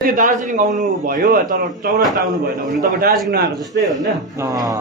दार्जिलिङ आउनु भयो तर चौरास्ता आउनु भएन भने तपाईँ दार्जिलिङ नआएको जस्तै होइन?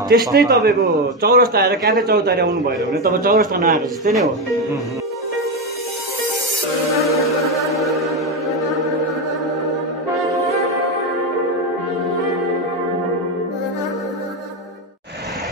त्यस्तै तपाईँको चौरस्ता आएर क्याफे चौतारी आउनु भएन भने तपाईँ चौरस्ता नआएको जस्तै नै हो।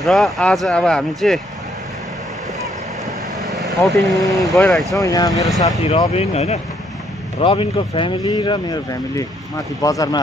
र आज अब हामी चाहिँ आउटिङ गइरहेको छौँ। यहाँ मेरो साथी रबिन होइन? रबिनको फ्यामिली र मेरो फ्यामिली माथि बजारमा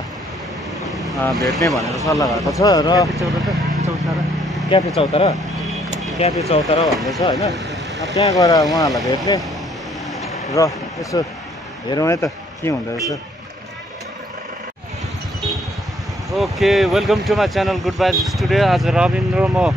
भेट्ने भनेर सल्लाह भएको छ र क्याफे चौतारा क्याफे चौतारा? भन्दैछ होइन? अब त्यहाँ गएर उहाँहरूलाई भेट्ने। र यसो हेरौँ है त के हुँदो रहेछ okay welcome to my channel good bye studio. आज रबिन र म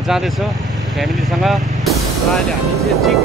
जाँदैछौँ फ्यामिलीसँग। र अहिले हामी चाहिँ ठिक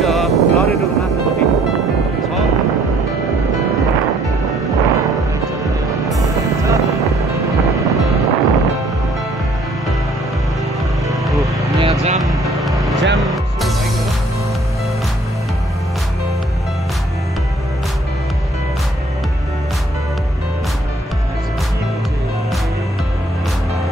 लरेटोको माथिपट्टि।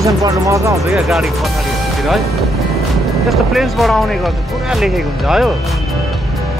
कोटेसन पढ्नु मजा आउँछ क्या गाडीको पछाडितिर है? त्यस्तो प्लेन्सबाट आउने गर्छ पुरा लेखेको हुन्छ है?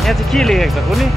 यहाँ चाहिँ के लेखेको छ कुनै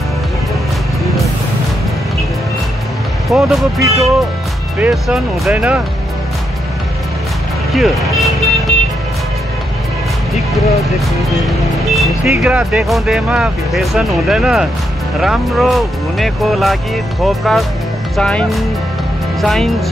कोदोको पिठो बेसन हुँदैन। के हो? तिग्रा देखाउँदैमा फेसन हुँदैन। राम्रो हुनेको लागि थोप्रा चाहिन् चाहिन्छ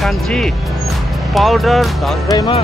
कान्छी। पाउडर धस्दैमा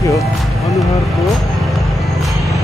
हो अनुहारको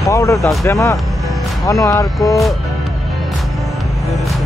पाउडर धस्दैमा अनुहारको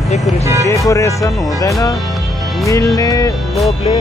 डेकोरेसन डेकोरेसन हुँदैन। मिल्ने लोभले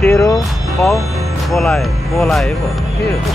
तेरो पाउ बोलाए बोलाए पो। के हो?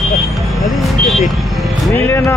मिलेन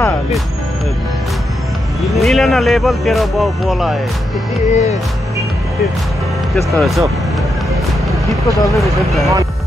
मिलेन लेबल तेरो बाउ बोलाए। त्यस्तो रहेछ हौ। गीतको चल्दै रहेछ नि त र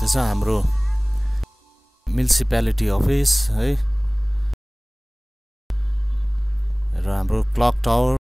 गर्दैछ हाम्रो म्युनिसिपालिटी अफिस है? र हाम्रो क्लक टावर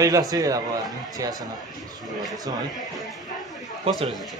पहिला चाहिँ अब हामी चियासँग सुरु गर्दैछौँ है कस्तो रहेछ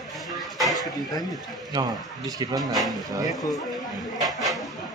चाहिँ अँ बिस्किट पनि दामी हुन्छ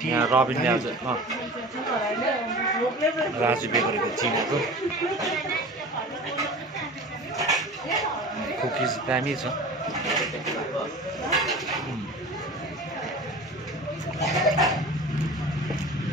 यहाँ रबिनले आज राजु बेकरीको चिनेको कुकिज दामी छ।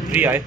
फ्री है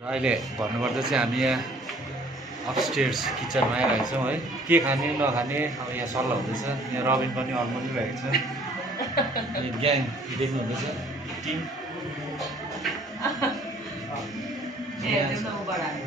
अहिले भन्नुपर्दा चाहिँ हामी यहाँ अपस्टेयर्स किचनमा आइरहेको छौँ है। के खाने नखाने अब यहाँ सल्लाह हुँदैछ। यहाँ रबिन पनि अल्मलिरहेको छ। अनि ग्याङ देख्नुहुँदैछ टिम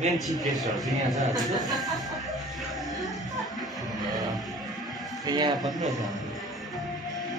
मेन चिफ गेस्टहरू चाहिँ यहाँ छ। र यहाँ पनि रहेछ। हाम्रो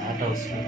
हाट हाउसको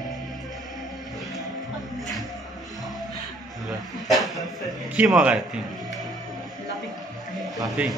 र के मगायो तिमी लाफिङ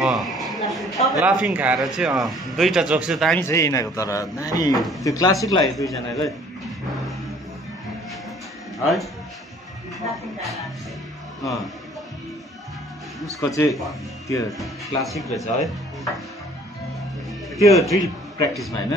अँ लाफिङ खाएर चाहिँ अँ दुईवटा जोक चाहिँ दामी छ है यिनीहरूको तर दामी त्यो क्लासिक लाग्यो दुईजनाको है है अँ उसको चाहिँ त्यो क्लासिक रहेछ है त्यो ड्रिल प्र्याक्टिसमा होइन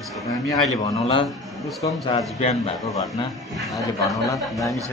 उसको दामी अहिले भनौँला उसको पनि छ आज बिहान भएको घटना। अहिले भनौँला दामी छ।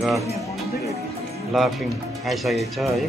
र लाफिङ आइसकेको छ है।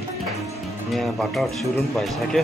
यहाँ भटट सुरु पनि भइसक्यो।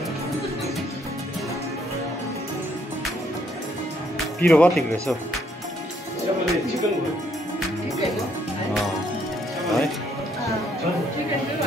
पिरो कतिको रहेछ हौ।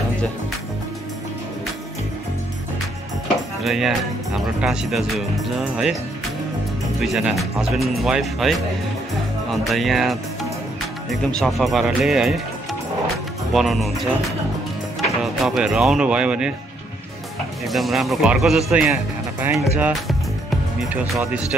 हुन्छ। र यहाँ हाम्रो टाँसी दाजु हुन्छ है। दुईजना हस्बेन्ड वाइफ है। अन्त यहाँ एकदम सफा पाराले है बनाउनुहुन्छ। र तपाईँहरू आउनुभयो भने एकदम राम्रो घरको जस्तो यहाँ खाना पाइन्छ मिठो स्वादिष्ट।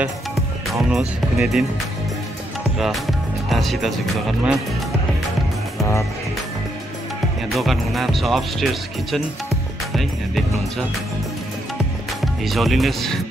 आउनुहोस् कुनै दिन। र टाँसी दाजुको दोकानमा। यहाँ दोकानको नाम छ अपस्टेयर्स किचन है यहाँ देख्नुहुन्छ। हिज होलिनेसको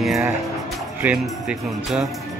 यहाँ फ्रेम देख्नुहुन्छ।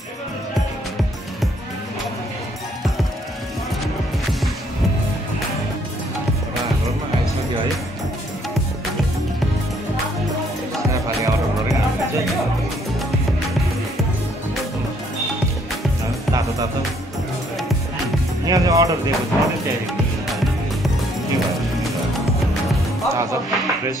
फ्रेस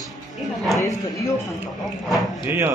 यही हो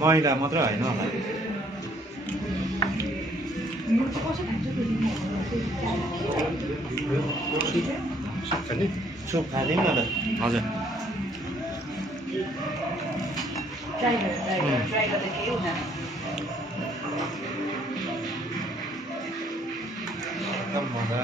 मैदा मात्रै होइन होला सुप न त हजुर एकदम मजा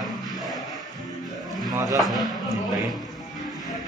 मजा छ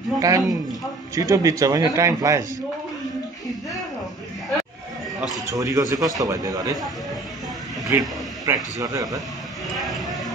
टाइम छिटो बित्छ भने टाइम फ्लाइस अस्ति छोरीको चाहिँ कस्तो भइदियो अरे ग्रिड प्र्याक्टिस गर्दै गर्दा?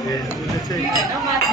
उसले चाहिँ मार्च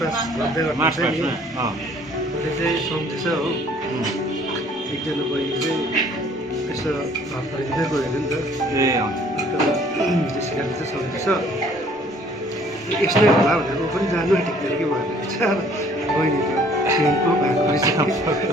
पासमा चाहिँ सम्झेछ हो। एकजना बहिनी चाहिँ यसो हात फरिँदै गयो अरे नि त ए अँ। त्यस कारण चाहिँ सोध्दैछ एक्सिडेन्ट होला भनेर ऊ पनि जानु आँटेको कि भनेर। बिचारा बहिनी त। भएको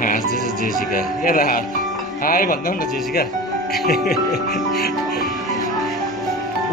हाँस्दैछ जेसिका यता हाई भन्दा न जेसिका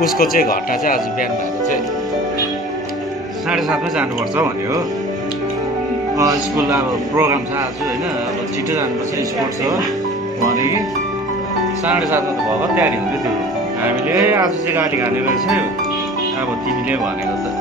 उसको चाहिँ घटना चाहिँ आज बिहान भएर चाहिँ साढे सातमै जानुपर्छ भन्यो हो स्कुल अब प्रोग्राम छ आज होइन अब छिटो जानुपर्छ स्पोर्ट्स हो भने साढे सातमा त भर्खर तयारी हुँदै थियो हामीले "ए, आज चाहिँ गाडी खाने रहेछ अब तिमीले भनेको त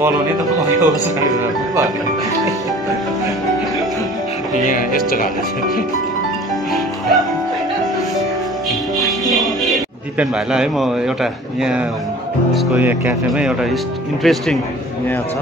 बोलाउने त भयो यहाँ यस्तो खाले छ दिपेन भाइलाई है म एउटा यहाँ उसको यहाँ क्याफेमै एउटा इन्ट्रेस्टिङ यहाँ छ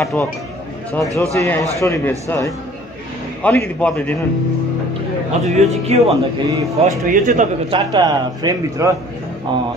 आर्टवर्क छ जो चाहिँ यहाँ स्टोरी बेस्ड छ है अलिकति बताइदिनु नि हजुर यो चाहिँ के हो भन्दाखेरि फर्स्ट यो चाहिँ तपाईँको चारवटा फ्रेमभित्र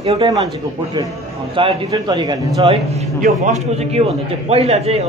एउटै मान्छेको पोर्ट्रेट चार डिफ्रेन्ट तरिकाले छ है। यो फर्स्टको चाहिँ के हो भन्दा चाहिँ पहिला चाहिँ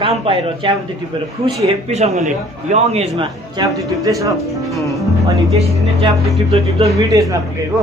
काम पाएर च्यापती टिपेर खुसी हेप्पीसँगले यङ एजमा च्यापती टिप्दैछ। अनि त्यसरी नै च्यापती टिप्दा टिप्दा मिड एजमा पुगेको।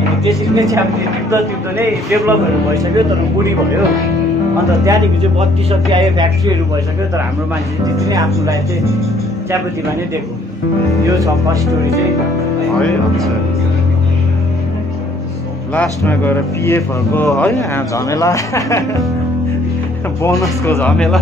अनि त्यसरी नै च्यापती टिप्दा टिप्दा नै डेभलपहरू भइसक्यो तर बुढी भयो। अन्त त्यहाँदेखि चाहिँ बत्ती सत्ती आयो फ्याक्ट्रीहरू भइसक्यो तर हाम्रो मान्छे चाहिँ त्यति नै आफ्नो लाइफ चाहिँ चियापत्तीमा नै दिएको। यो छ फर्स्ट स्टोरी चाहिँ। लास्टमा गएर पिएफहरूको है झमेला। बोनसको झमेला।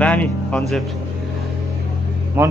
दामी कन्सेप्ट। मन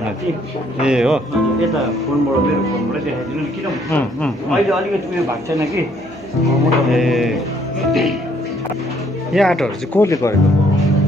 राति। ए हो। यता फोनबाट मेरो फोनबाटै देखाइदिनु किन। अहिले अलिकति उयो भएको छैन कि? ए। यो आर्टहरू चाहिँ कसले गरेको?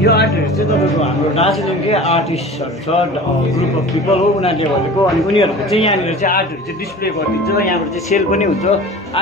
यो आर्टहरू चाहिँ तपाईँको हाम्रो दार्जिलिङकै आर्टिस्टहरू छ ग्रुप अफ पिपल हो उनीहरूले गरेको अनि उनीहरूको चाहिँ यहाँनिर चाहिँ आर्टहरू चाहिँ डिस्प्ले गरिदिन्छ यहाँबाट चाहिँ सेल पनि हुन्छ।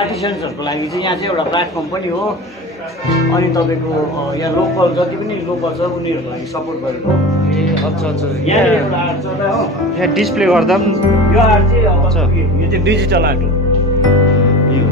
आर्टिसन्सहरूको लागि चाहिँ यहाँ चाहिँ एउटा प्लेटफर्म पनि हो। अनि तपाईँको यहाँ लोकल जति पनि लोकल छ उनीहरूको लागि सपोर्ट गरेको। अच्छा अच्छा। यहाँनिर एउटा आर्ट छ हो। यहाँ डिस्प्ले गर्दा पनि यो आर्ट चाहिँ यो चाहिँ डिजिटल आर्ट हो।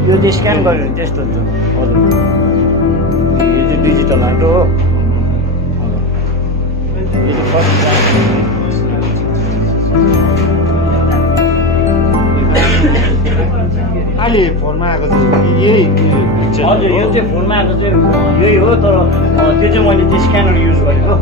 यो चाहिँ स्क्यान गर्यो भने त्यस्तो हुन्छ। हजुर यो चाहिँ डिजिटल आर्ट हो। अहिले फोनमा आएको कि यही हजुर यो चाहिँ फोनमा आएको चाहिँ यही हो तर त्यो चाहिँ मैले त्यो स्क्यानर युज गरेको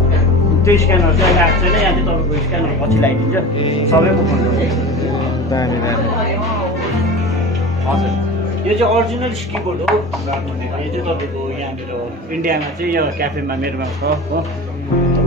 त्यो स्क्यानर चाहिँ अहिले आएको छैन यहाँ चाहिँ तपाईँको स्क्यानर पछि लगाइदिन्छ सबैको दामी हजुर। यो चाहिँ अरिजिनल स्किबोर्ड हो। यो चाहिँ तपाईँको यहाँनिर इन्डियामा चाहिँ यो क्याफेमा मेरोमा छ हो।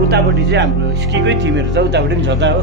उतापट्टि चाहिँ हाम्रो स्कीकै थिमहरू छ उतापट्टि पनि छ त हो।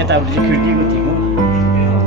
यतापट्टि चाहिँ खिड्कीको थिम हो।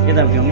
यतापट्टि हो।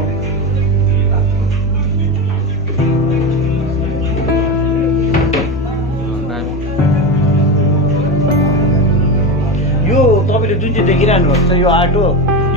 यो तपाईँले जुन चाहिँ देखिरहनु भएको छ यो आर्ट हो।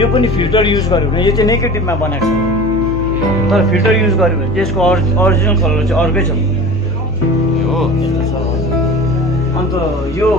यो पनि फिल्टर युज गर्यो भने यो चाहिँ नेगेटिभमा बनाएको छ। तर फिल्टर युज गर्यो भने त्यसको अरि अरिजिनल कलर चाहिँ अर्कै छ। हो। अन्त यो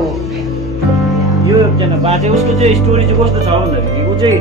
यो एकजना बाजे उसको चाहिँ स्टोरी चाहिँ कस्तो छ भन्दाखेरि ऊ चाहिँ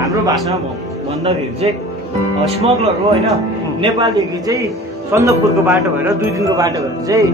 हाम्रो भाषामा भन्दाखेरि चाहिँ स्मग्लर हो होइन? नेपालदेखि चाहिँ सन्दकपुरको बाटो भएर दुई दिनको बाटो भएर चाहिँ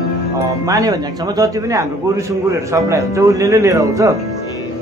माने भन्ज्याङसम्म जति पनि हाम्रो गोरु सुँगुरहरू सप्लाई हुन्छ उसले नै लिएर आउँछ।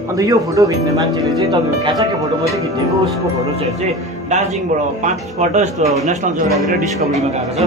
अन्त यो फोटो खिच्ने मान्छेले चाहिँ तपाईँको खाचाकै फोटो मात्रै खिचिदिएको उसको फोटो चाहिँ चाहिँ दार्जिलिङबाट पाँचपल्ट जस्तो नेसनल जोग्राफी र डिस्कभरीमा गएको छ।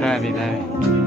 दामी दामी।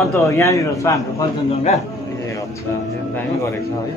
अन्त यहाँनिर छ हाम्रो कञ्चनजङ्घा ए अच्छा यो दामी गरेको छ है।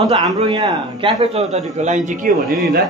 अन्त हाम्रो यहाँ क्याफे चौतारीको लाइन चाहिँ के हो भने नि दा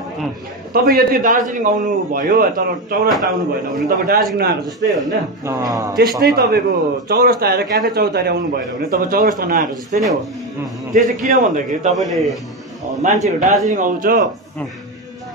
तपाईँ यदि दार्जिलिङ आउनु भयो तर चौरस्ता आउनु भएन भने तपाईँ दार्जिलिङ नआएको जस्तै होइन त्यस्तै तपाईँको चौरस्ता आएर क्याफे चौतारी आउनु भएन भने तपाईँ चौरस्ता नआएको जस्तै नै हो। त्यो चाहिँ किन भन्दाखेरि तपाईँले मान्छेहरू दार्जिलिङ आउँछ।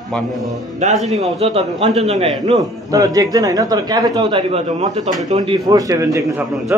दार्जिलिङ आउँछ तपाईँ कञ्चनजङ्घा हेर्नु। तर देख्दैन होइन तर क्याफे चौतारीबाट मात्रै तपाईँ ट्वेन्टी फोर सेभेन देख्न सक्नुहुन्छ।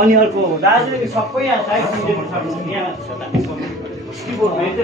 अनि अर्को दार्जिलिङ सबै यहाँ साइड सिन देख्न सक्नुहुन्छ। यहाँ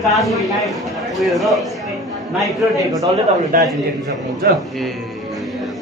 दार्जिलिङ उयो र नाइट र डेको डल्लै तपाईँले दार्जिलिङ देख्न सक्नुहुन्छ ए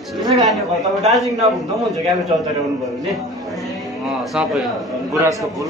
त्यसै कारणले तपाईँ दार्जिलिङ नघुम्दा पनि हुन्छ क्याफे चौतारी आउनुभयो भने सबै गुराँसको फुल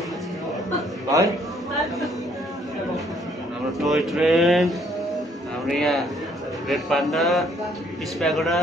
है? हाम्रो टोय ट्रेन। हाम्रो यहाँ रेड पान्डा स्प्यागोडा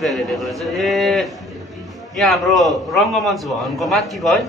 धेरै दिएको रहेछ ए यहाँ हाम्रो रङ्गमञ्च भवनको है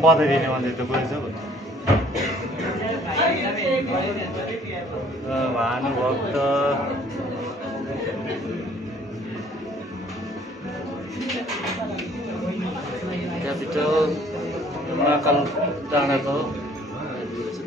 बधाई दिने मान्छे त गएछ भानुभक्त। क्यापिटल महाकाल डाँडाको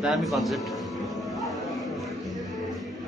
दामी कन्सेप्ट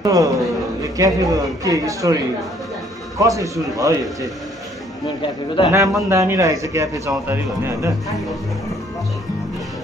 यो क्याफेको के स्टोरी कसरी सुरु भयो यो चाहिँ मेरो क्याफेको त नाम पनि दामी राखेको छ क्याफे चौतारी भन्ने होइन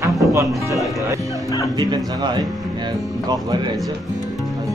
आफ्नो बन्नु चाहिँ लाग्यो है दिपेनसँग है यहाँ गफ गरिरहेछ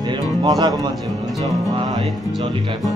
धेरै मजाको मान्छे हुनुहुन्छ उहाँ है जली टाइपको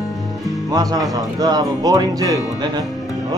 उहाँसँग छ भने त अब बोरिङ चाहिँ हुँदैन हो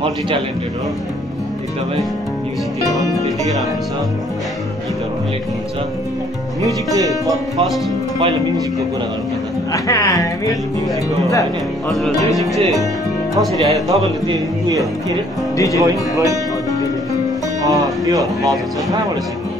मल्टी ट्यालेन्टेड हो एकदमै पनि त्यतिकै राम्रो छ गीतहरू पनि लेख्नुहुन्छ म्युजिक चाहिँ फर्स्ट पहिला म्युजिकको कुरा गरौँ न त म्युजिकको होइन हजुर म्युजिक चाहिँ कसरी आयो? तपाईँले त्यो उयो के अरे? डिजे त्यो बजाउँछ कहाँबाट सिक्नु?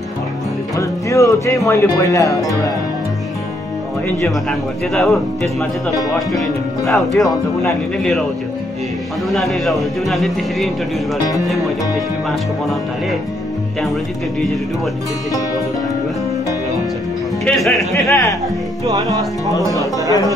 हजुर त्यो चाहिँ मैले पहिला एउटा एनजिओमा काम गर्थेँ त हो। त्यसमा चाहिँ तपाईँको अस्ट्रेलियन पुरा आउँथ्यो अन्त उनीहरूले नै लिएर आउँथ्यो। ए। अन्त उनीहरूले उनीहरूले त्यसरी इन्ट्रोड्युस गरेर चाहिँ मैले त्यसरी बाँसको बनाउन थालेँ। त्यहाँबाट चाहिँ त्यो डिजेरिडु भन्ने चाहिँ त्यसरी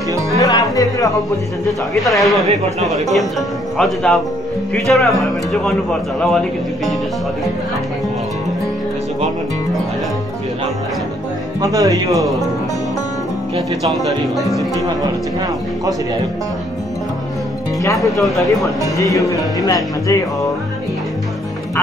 थियो मेरो आफ्नै एक कम्पोजिसन चाहिँ छ कि तर नगरेको हजुर त अब फ्युचरमा भयो भने चाहिँ गर्नुपर्छ होला अलिकति बिजनेस अलिकति अन्त यो क्याफे चौतारी भन्ने चाहिँ दिमागबाट चाहिँ कहाँ कसरी आयो? क्याफे चौतारी भन्ने चाहिँ यो मेरो दिमागमा चाहिँ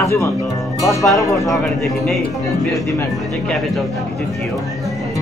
आजभन्दा दस बाह्र वर्ष अगाडिदेखि नै मेरो दिमागमा चाहिँ क्याफे चौतारी चाहिँ थियो।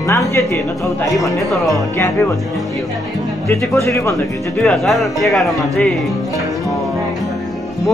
नाम चाहिँ थिएन चौतारी भन्ने तर क्याफे भन्ने चाहिँ थियो। त्यो चाहिँ कसरी भन्दाखेरि चाहिँ दुई हजार एघारमा चाहिँ म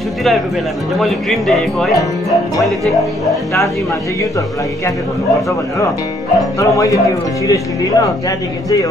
सुतिरहेको बेलामा चाहिँ मैले ड्रिम देखेको है। मैले चाहिँ दार्जिलिङमा चाहिँ युथहरूको लागि क्याफे खोल्नुपर्छ भनेर। तर मैले त्यो सिरियसली लिइनँ। त्यहाँदेखि चाहिँ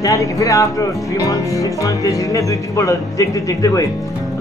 त्यहाँदेखि फेरि after three month six month त्यसरी नै दुई तिनपल्ट देख्दै देख्दै गएँ।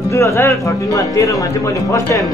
दुई हजार थर्टिनमा तेह्रमा चाहिँ मैले फर्स्ट टाइम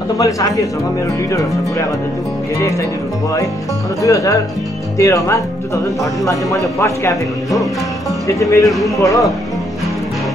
अन्त मैले साथीहरूसँग मेरो लिडरहरूसँग कुरा गर्दा चाहिँ धेरै एक्साइटेड हुनुभयो है। अन्त दुई हजार तेह्रमा टु थाउजन्ड थर्टिनमा चाहिँ मैले फर्स्ट क्याफे खोलेको त्यो चाहिँ मेरो रुमबाट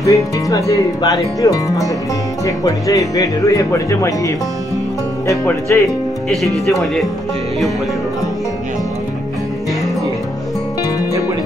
बे बिचमा चाहिँ बारेको थियो। अन्तखेरि एकपट्टि चाहिँ बेडहरू एकपट्टि चाहिँ मैले एकपट्टि चाहिँ यसरी चाहिँ मैले यो खोलेको।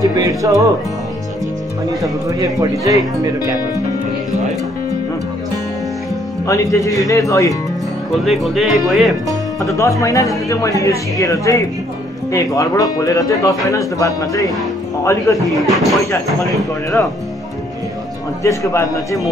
चाहिँ बेड छ हो। अनि तपाईँको एकपट्टि चाहिँ मेरो क्याफे अनि त्यसरी नै अहिले खोल्दै खोल्दै गएँ। अन्त दस महिना जस्तो चाहिँ मैले यो सिकेर चाहिँ ए घरबाट खोलेर चाहिँ दस महिना जस्तो बादमा चाहिँ अलिकति पैसाहरू कलेक्ट गरेर अनि त्यसको बादमा चाहिँ म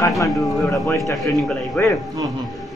काठमाडौँ एउटा बरिस्टा ट्रेनिङको लागि गएँ।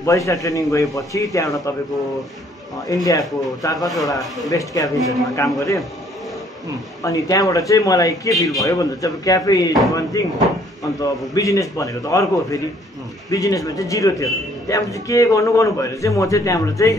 बरिस्टा ट्रेनिङ गएपछि त्यहाँबाट तपाईँको इन्डियाको चार पाँचवटा बेस्ट क्याफेजहरूमा काम गरेँ। अनि त्यहाँबाट चाहिँ मलाई के फिल भयो भन्दा चाहिँ अब क्याफे वान थिङ अन्त अब बिजनेस भनेको त अर्को हो फेरि। बिजनेसमा चाहिँ जिरो थियो। त्यहाँबाट चाहिँ के गर्नु गर्नु भएर चाहिँ म चाहिँ त्यहाँबाट चाहिँ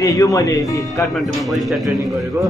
ए यो मैले काठमाडौँमा बरिस्टा ट्रेनिङ गरेको।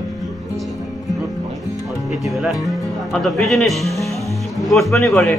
यति बेला। अन्त बिजनेस कोर्स पनि गरेँ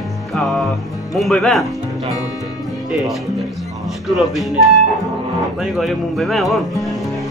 मुम्बईमा। ए स्कुल अफ बिजनेस पनि गरेँ मुम्बईमा हो।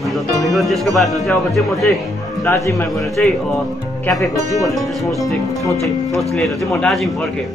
अन्त तपाईँको त्यसको बादमा चाहिँ अब चाहिँ म चाहिँ दार्जिलिङमा गएर चाहिँ क्याफे खोज्छु भनेर चाहिँ सोच्दै सोचेँ सोच लिएर चाहिँ म दार्जिलिङ फर्केँ।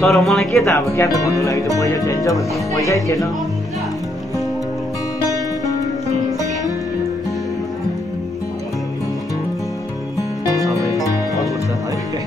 तर मलाई के थाहा अब क्याफे खोज्नुको लागि त पैसा चाहिन्छ भनेर पैसै थिएन।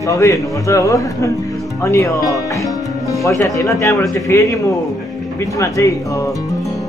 सबै हेर्नुपर्छ हो। अनि पैसा थिएन। त्यहाँबाट चाहिँ फेरि म बिचमा चाहिँ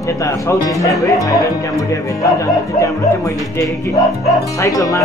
यता साउथ एसिया गएँ थाइल्यान्ड क्याम्बोडिया भेटनाम जाँदा चाहिँ त्यहाँबाट चाहिँ मैले देखेँ कि साइकलमा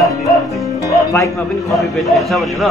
बाइकमा पनि कफी बेच्ने रहेछ भनेर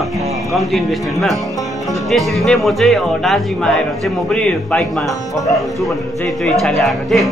कम्ती इन्भेस्टमेन्टमा। अन्त त्यसरी नै म चाहिँ दार्जिलिङमा आएर चाहिँ म पनि बाइकमा कफी बेच्छु भनेर चाहिँ त्यो इच्छाले आएको थिएँ।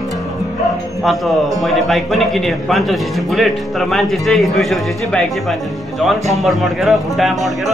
अन्त मैले बाइक पनि किनेँ पाँच सौ सिसी बुलेट तर मान्छे चाहिँ दुई सौ सिसी बाइक चाहिँ पाँच सौ सिसी। झन् कम्बर मड्केर खुट्टा मड्केर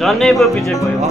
झन्नै पो पछि गयो।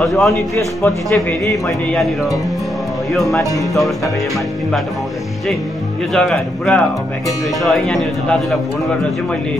हजुर अनि त्यसपछि चाहिँ फेरि मैले यहाँनिर यो माथि चौरस्ताको यो माथि तिन बाटोमा आउँदाखेरि चाहिँ यो जग्गाहरू पुरा भ्याकेन्ट रहेछ। है यहाँनिर चाहिँ दाजुलाई फोन गरेर चाहिँ मैले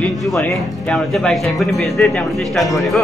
लिन्छु भने त्यहाँबाट चाहिँ बाइक साइक पनि बेच्दै त्यहाँबाट चाहिँ स्टार्ट गरेको।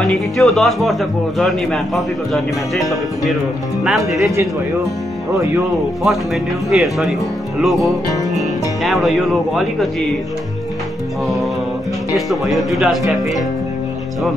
अनि त्यो दस वर्षको जर्नीमा कफीको जर्नीमा चाहिँ तपाईँको मेरो नाम धेरै चेन्ज भयो। हो यो फर्स्ट मेन्यु ए सरी लोगो। त्यहाँबाट यो लोगो अलिकति यस्तो भयो जुडास क्याफे। हो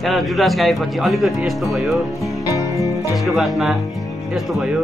त्यहाँबाट जुडास आएपछि अलिकति यस्तो भयो। त्यसको बादमा यस्तो भयो।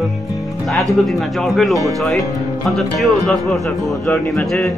आजको दिनमा चाहिँ अर्कै लोगो छ है। अन्त त्यो दस वर्षको जर्नीमा चाहिँ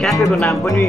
क्याफेको नाम पनि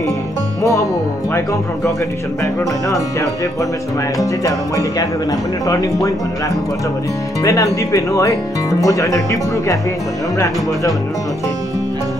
म अब I come from drug addiction background होइन अनि त्यहाँबाट चाहिँ परमेश्वरमा आएर चाहिँ त्यहाँबाट मैले क्याफेको नाम पनि टर्निङ पोइन्ट भनेर राख्नुपर्छ भने मेरो नाम दिपेन हो है। म चाहिँ होइन डिप्रु क्याफे भनेर पनि राख्नुपर्छ भनेर सोचेँ।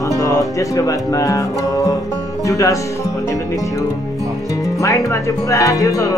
अन्त त्यसको बादमा जुडास भन्ने पनि थियो। माइन्डमा चाहिँ पुरा थियो तर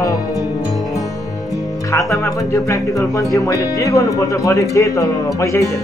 खातामा पनि थियो प्र्याक्टिकल पनि थियो मैले जे गर्नुपर्छ गरेको थिएँ तर पैसै थिएन।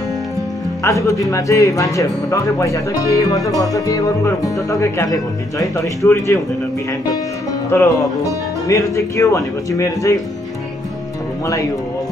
आजको दिनमा चाहिँ मान्छेहरूमा टक्कै पैसा छ के गर्छ गर्छ के गर्नु गर्नु हुन्छ टक्कै क्याफे खोलिदिन्छ है तर स्टोरी चाहिँ हुँदैन बिहाइन्ड तर अब मेरो चाहिँ के हो भनेपछि मेरो चाहिँ अब मलाई यो अब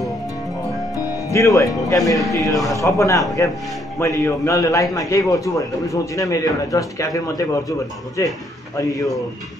दिनुभएको क्या मेरो त्यो एउटा सपना हो क्या। मैले यो मैले लाइफमा केही गर्छु भनेर पनि सोचिनँ मेरो एउटा जस्ट क्याफे मात्रै गर्छु भनेको चाहिँ अनि यो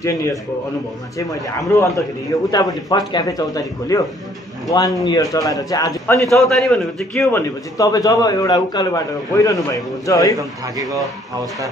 टेन इयर्सको अनुभवमा चाहिँ मैले हाम्रो अन्तखेरि यो उतापट्टि फर्स्ट क्याफे चौतारी खोल्यो। वान इयर चलाएर चाहिँ आज अनि चौतारी भनेको चाहिँ के हो भनेपछि तपाईँ जब एउटा उकालो बाटो गइरहनु भएको हुन्छ है। एकदम थाकेको अवस्था।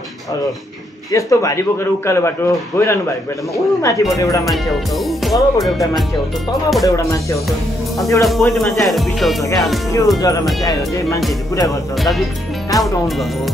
यस्तो भारी बोकेर उकालो बाटो गइरहनु भएको बेलामा ऊ माथिबाट एउटा मान्छे आउँछ ऊ तलबाट एउटा मान्छे आउँछ तलबाट एउटा मान्छे आउँछ। अन्त एउटा पोइन्टमा चाहिँ आएर बिसाउँछ क्या। त्यो जग्गामा चाहिँ आएर चाहिँ मान्छेहरूले कुरा गर्छ। दाजु कहाँबाट आउनुभएको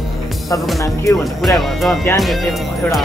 तपाईँको नाम के हो भनेर कुरा गर्छ। त्यहाँनिर चाहिँ एउटा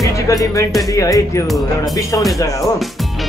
फिजिकली मेन्टली है त्यो एउटा बिसाउने जग्गा हो।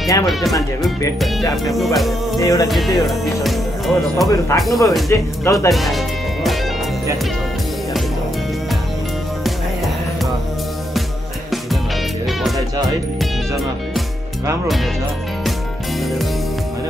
त्यहाँबाट चाहिँ मान्छेहरू भेट भएर चाहिँ आफ्नो आफ्नो बाटो एउटा त्यो चाहिँ एउटा बिसाउने जग्गा हो। र तपाईँहरू थाक्नुभयो भने चाहिँ चौतारी खाने राम्रो हुनेछ होइन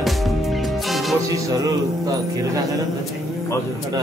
कोसिसहरू त खेर जाँदैन नि त एउटा।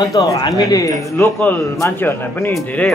अन्त हामीले लोकल मान्छेहरूलाई पनि धेरै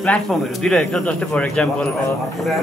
प्लेटफर्महरू दिइरहेको छ जस्तै फर इक्जाम्पल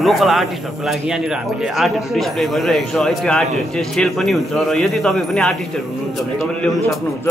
लोकल आर्टिस्टहरूको लागि यहाँनिर हामीले आर्टहरू डिस्प्ले गरिरहेको छ। है त्यो आर्टहरू चाहिँ सेल पनि हुन्छ र यदि तपाईँ पनि आर्टिस्टहरू हुनुहुन्छ भने तपाईँले ल्याउनु सक्नुहुन्छ।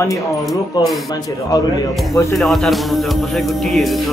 अनि लोकल मान्छेहरू अरूले अब कसैले अचार बनाउँछ कसैको टीहरू छ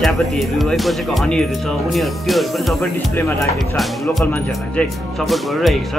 चियापत्तीहरू है कसैको हनीहरू छ उनीहरू त्योहरू पनि सबै डिस्प्लेमा राखिदिएको छ हामी लोकल मान्छेहरूलाई चाहिँ सपोर्ट गरिरहेको छ।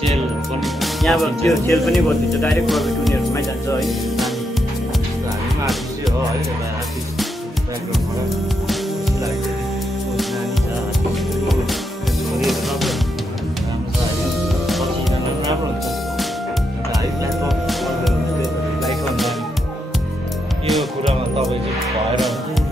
सेल पनि यहाँबाट त्यो सेल पनि गरिदिन्छ डाइरेक्ट प्रफिट उनीहरूमै जान्छ है। हामीमा यो कुरामा तपाईँ चाहिँ भएर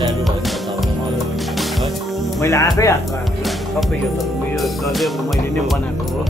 है मैले आफै हातमा सबै यो त यो गर्दै मैले नै बनाएको हो।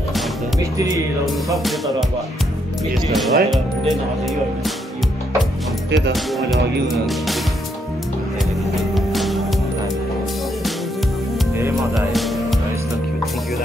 मिस्त्री लाउनु सक्छु तर अब हो? त्यही त मैले अघि धेरै मजा आयो। यस्तो थ्याङ्क यू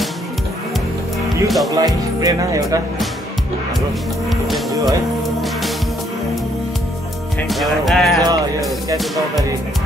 युथहरूको लागि प्रेरणा एउटा। हाम्रो है। थ्याङ्क यू क्याफे चौतारीमा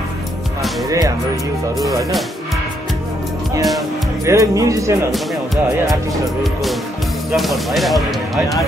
धेरै हाम्रो युथहरू होइन यहाँ धेरै म्युजिसियनहरू पनि आउँछ है आर्टिस्टहरूको जङ्गल भइरहेको छ है।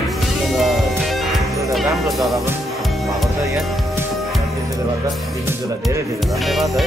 एउटा राम्रो जग्गा पनि भएको छ यहाँ। त्यसैले गर्दा दिनुजुलाई धेरै धेरै धन्यवाद है।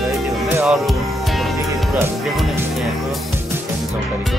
र यति भन्दै अरू के के कुराहरू देखाउने यहाँको चौतारीको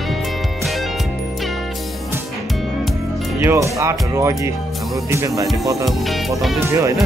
यो आर्टहरू अघि हाम्रो दिपेन भाइले बताउ बताउँदै थियो होइन।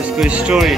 यसको स्टोरी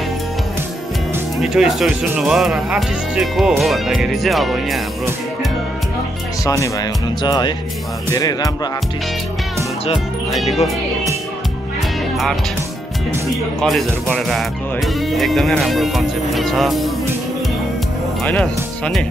मिठो स्टोरी सुन्नुभयो र आर्टिस्ट चाहिँ को हो भन्दाखेरि चाहिँ अब यहाँ हाम्रो सनी भाइ हुनुहुन्छ है। धेरै राम्रो आर्टिस्ट हुनुहुन्छ। अहिलेको आर्ट कलेजहरू पढेर आएको है। एकदमै राम्रो कन्सेप्टमा छ। होइन सनी?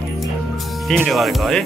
तिमीले गरेको है?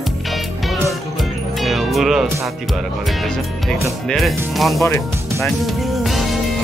ऊ र साथी भएर गरेको रहेछ। एकदम धेरै मन पऱ्यो।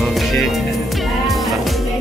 ओके।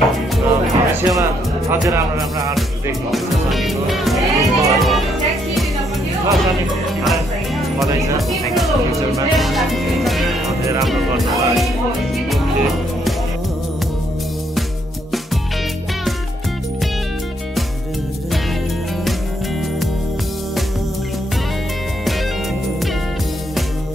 भविष्यमा अझै राम्रो राम्रो आर्टहरू देख्नुहुन्छ